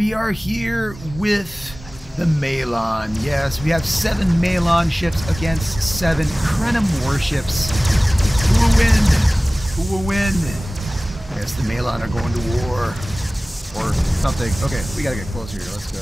we are here with the Malon. Yes, we have seven Malon ships against seven Krenim warships. Who will win? Who will win? Yes, the Malon are going to war. Or something. Okay, we gotta get closer here. Let's go.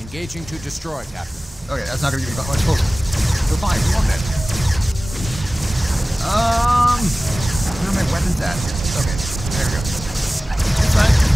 Engaging to destroy, Captain. Okay, that's not gonna get much closer. We're fine. We want that. Um, where are my weapons at? Okay, there we go.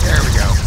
There we go.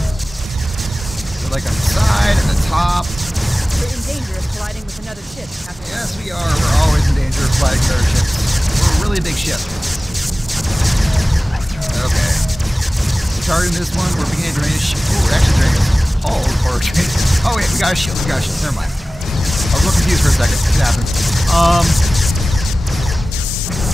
Targeting this one, we're beginning to drain a ship. Oh, we're actually draining hull or draining. Oh wait, we got a shield. We got a shield. Never mind. I was a little confused for a second. It happens. Um.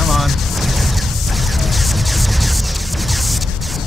Come on.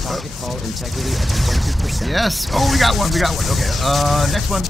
Target hull integrity at 20%. Yes. Oh, we got one. We got one. Okay. Uh, next one.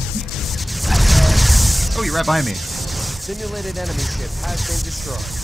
Oh, you're right behind me. Simulated enemy ship has been destroyed.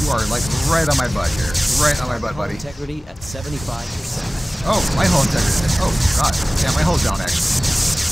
You are like right on my butt here. Right on my butt, buddy. integrity at 75%. Oh, my hull integrity. Oh, God. Yeah, my hull's down, actually.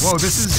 Whoa, this is...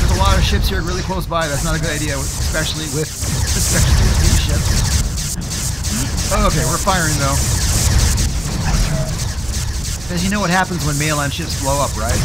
There's a lot of ships here really close by. That's not a good idea, especially with... Especially with these ships. Oh, okay, we're firing, though. Because you know what happens when Malon ships blow up, right?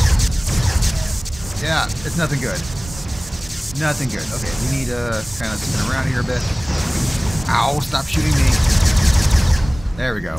Yeah, it's nothing good. Nothing good. Okay, we need to kind of spin around here a bit. Ow, stop shooting me. There we go.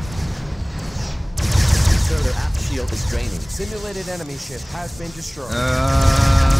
Sir, their aft shield is draining. Simulated enemy ship has been destroyed. Um.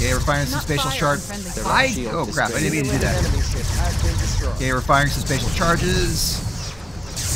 Yeah, we're firing some spatial fire charge. on friendly I, oh crap! I didn't mean to do that. enemy ship has been destroyed. Okay, we're firing some spatial charges,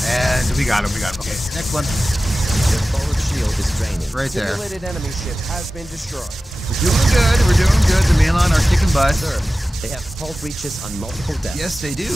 and we got him. We got him. Okay, next one, Their forward shield is draining. right there. Simulated enemy ship has been destroyed. We're doing good. We're doing good. The Malon are kicking butt. Sir, they have hull breaches on multiple decks. Yes, they do.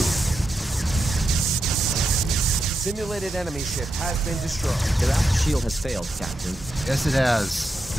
Simulated enemy ship has been destroyed. Their aft shield has failed, Captain. Yes, it has.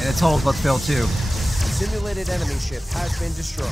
And its hull's about to fail too. Simulated enemy ship has been destroyed.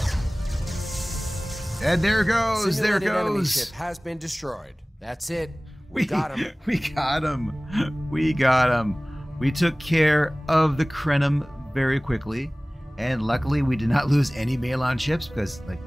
And there it goes. There it Simulated enemy ship has been destroyed. That's it. We, got him. We got him. We got him. We took care of the Krenim very quickly, and luckily we did not lose any Malon ships because, like,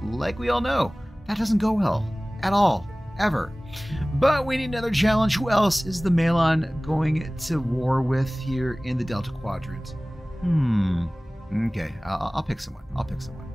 like we all know, that doesn't go well at all, ever. But we need another challenge. Who else is the Malon going to war with here in the Delta Quadrant? Hmm. Okay, I'll, I'll pick someone. I'll pick someone.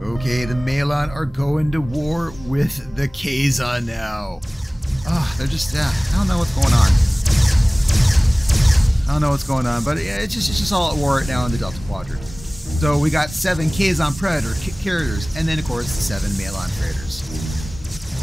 Okay, the Malon are going to war with the Kazon now. Ah, they're just, yeah, I don't know what's going on. I don't know what's going on, but it's just, it's just all at war right now in the Delta Quadrant. So we got seven Kazon Predator ca- carriers, and then of course seven Malon Predators.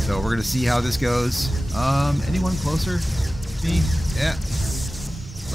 So we're gonna see how this goes. Um, anyone closer? Me? Yeah.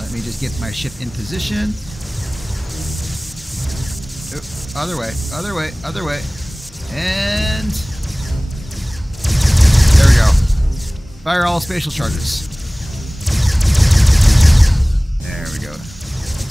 Let me just get my ship in position. Oop, Other way, other way, other way. And there we go. Fire all spatial charges.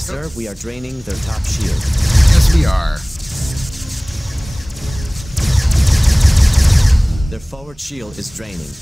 Sir, we are draining their top shield. Yes, we are. Their forward shield is draining.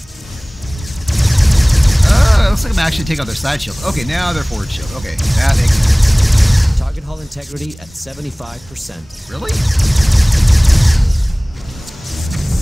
Uh, looks like I'm actually taking out their side shield. Okay, now their forward shield. Okay, that makes sense. Target hull integrity at 75%. Really?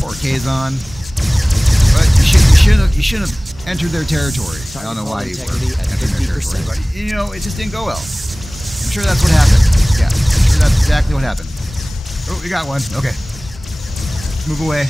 4K's on. But you should you shouldn't have you shouldn't have entered their territory. I don't know why you were entering their 50%. territory, but you know it just didn't go well. I'm sure that's what happened. Yeah, I'm sure that's exactly what happened. Oh, we got one. Okay, move away.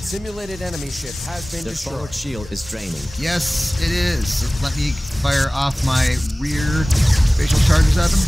Simulated enemy ship has been Their destroyed. forward shield is draining. Yes, it is. Let me fire off my rear spatial charges at them.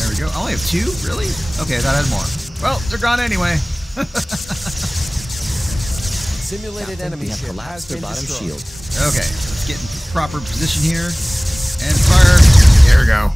There we go. Oh, I only have two? Really? Okay, I thought I had more. Well, they're gone anyway. Simulated Captain, enemy have ship has collapsed their been bottom destroyed. shield. Okay, let's get in proper position here. And fire. There we go.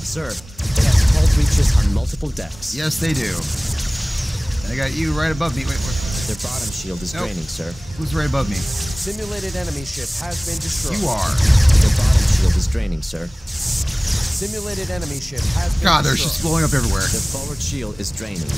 Sir, they have hull breaches on multiple decks. Yes, they do. And I got you right above me. Wait, wait. Their bottom shield is Nope. draining, sir. Who's right above me? Simulated enemy ship has been destroyed. You are. Their bottom shield is draining, sir. Simulated enemy ship has been God, they're just blowing up everywhere. Their forward shield is draining.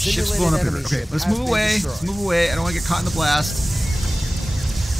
Ship's Simulated blowing up enemy everywhere. Okay, let's move been away. Let's move away. I don't want to get caught in the blast.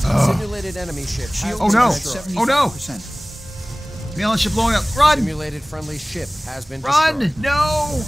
Oh, Simulated enemy ship Oh, no. are at destroyed. Oh, no. 75%. Ship blowing up. Run! Simulated friendly ship has been Run! destroyed. No!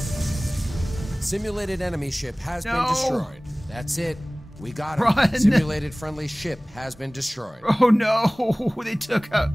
Simulated enemy ship has No. been destroyed. That's it. We got him. Run. Simulated friendly ship has been destroyed. Oh no! They took out.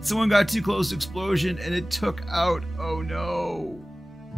Someone got too close to explosion and it took out. Oh no!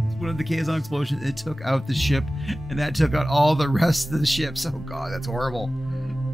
It's one of the Kazon explosions. It took out the ship and that took out all the rest of the ships. Oh god, that's horrible.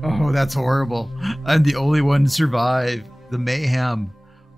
Oh, that's horrible. I'm the only one to survive the mayhem.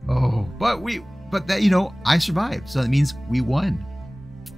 Oh, but we, but that, you know, I survived. So that means we won.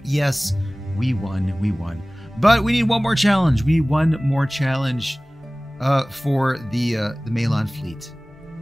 Yes, we won. We won. But we need one more challenge. We need one more challenge uh, for the uh, the Malon fleet,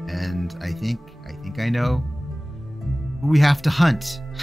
and I think I think I know who we have to hunt.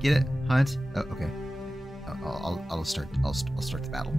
Get it? Hunt? Oh, okay. I'll, I'll, I'll start. I'll, I'll start the battle.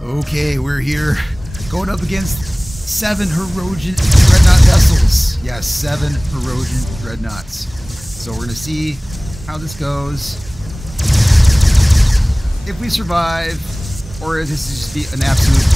Okay, we're here, going up against seven Hirogen dreadnought vessels. Yes, seven Hirogen dreadnoughts. So we're gonna see how this goes. If we survive, or if this is just be an absolute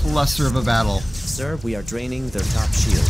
cluster of a battle. Sir, we are draining their top shield.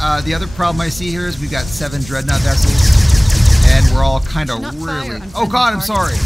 Uh, the other problem I see here is we've got seven dreadnought vessels, and we're all kind of Do not fire really. Oh God, I'm sorry.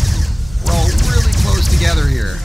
We're all really close together here.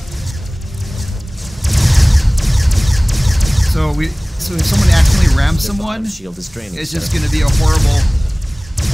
So we, so if someone accidentally rams someone, shield is draining, it's just going to be a horrible,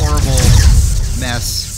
horrible mess.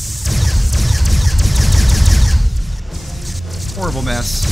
Horrible mess.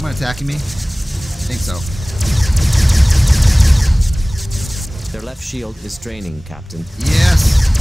Am I attacking me? I think so. Their left shield is draining, Captain. Yes.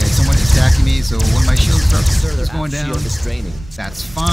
Okay, someone is attacking me, so one of my shields starts their going down. is. That's fine.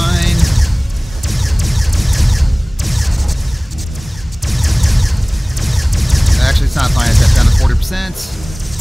Actually, it's not fine. It's down to 40%.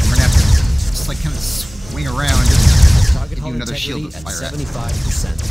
We're gonna have to just like kind of swing around and just Target give you another shield to fire at. 75%.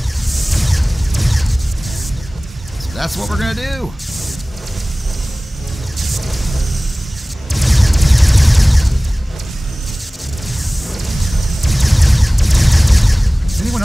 So that's what we're gonna do.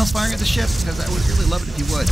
Else firing at the ship? Because I would really love it if you would.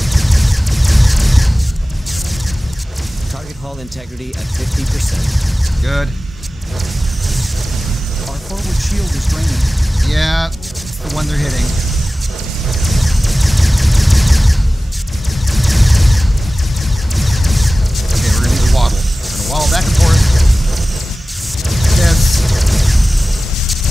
Target hull integrity at 50%. Good. Our forward shield is draining. Yeah, it's the one they're hitting.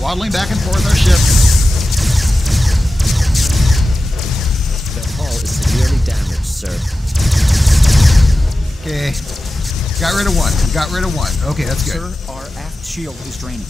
Waddling back and forth our ship. Their hull is severely damaged, sir. Okay. Got rid of one. Got rid of one. Okay, that's good. Sir, our aft shield is draining.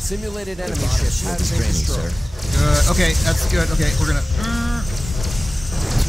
Simulated enemy ship has been destroyed. Good. Okay, that's good. Okay, we're gonna uh,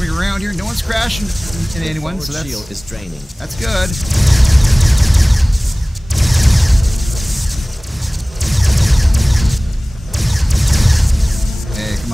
swing around here. No one's crashing in Their anyone, so that's shield is draining. that's good.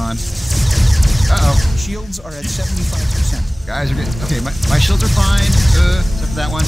On. Uh oh. Shields are at 75%. Guys are good. Okay, my, my shields are fine. Uh, except for that one.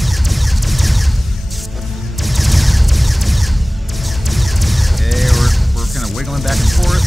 Okay, we're, we're kind of wiggling back and forth.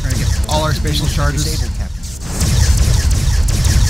Trying to get all our spatial charges. Disabled, Captain.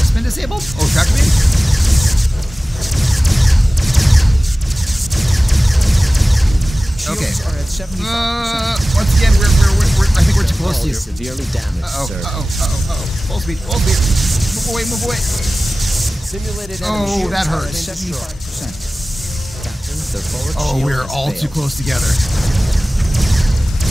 It's been disabled? Oh, track me? Shields Okay. are at 75%. Uh, once again, we're, we're, we're, we're I think we're too close to you. severely damaged, Uh-oh, sir. uh-oh, uh-oh, uh-oh. Full speed, full speed. Move away, move away. Simulated oh, enemy Oh, that hurts. been destroyed. 75%. Captain, their forward Oh, we're all too close together.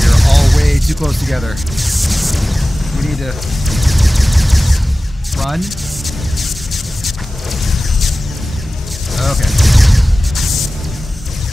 We're all way too close together. We need to run. Okay.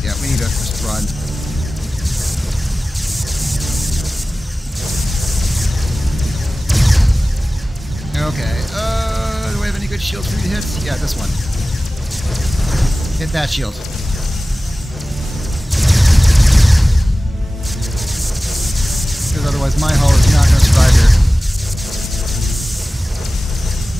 Yeah, we need to just run. Okay. Uh, do I have any good shields for me to? Yeah, this one. Hit that shield. Because otherwise my hull is not going to survive here.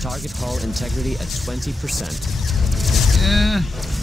Target hull integrity at 20%. Yeah.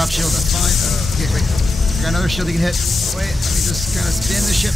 Top shield. That's fine. Okay, wait. I got another shield you can hit. Oh, wait, let me just kind of spin the ship.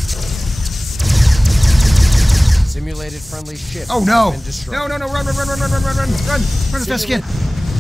Simulated friendly ship. Oh no! No, no, no! Run, run, run, run, run, run, run, run, run! Run as fast as you can.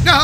No!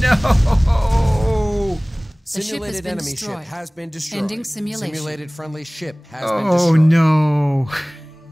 no! The ship Simulated enemy destroyed. ship has been destroyed. Ending simulation. Simulated friendly ship has been oh, destroyed. Oh no!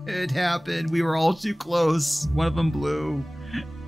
It happened. We were all too close. One of them blew,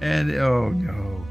and oh no!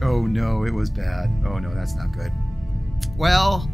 Oh no! It was bad. Oh no, that's not good. Well,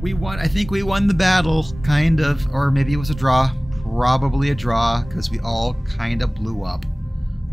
we won. I think we won the battle, kind of, or maybe it was a draw. Probably a draw because we all kind of blew up.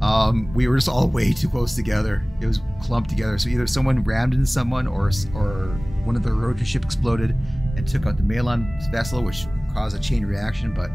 Um, we were just all way too close together. It was clumped together. So either someone rammed into someone, or or one of the Hirogen ship exploded and took out the Malon vessel, which caused a chain reaction. But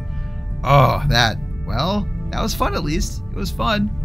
oh, that well, that was fun. At least it was fun.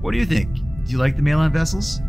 What do you think? Do you like the Malon vessels?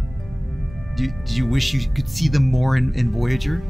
Do, do you wish you could see them more in, in Voyager?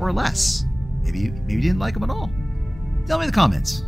Or less? Maybe, maybe you didn't like them at all. Tell me in the comments.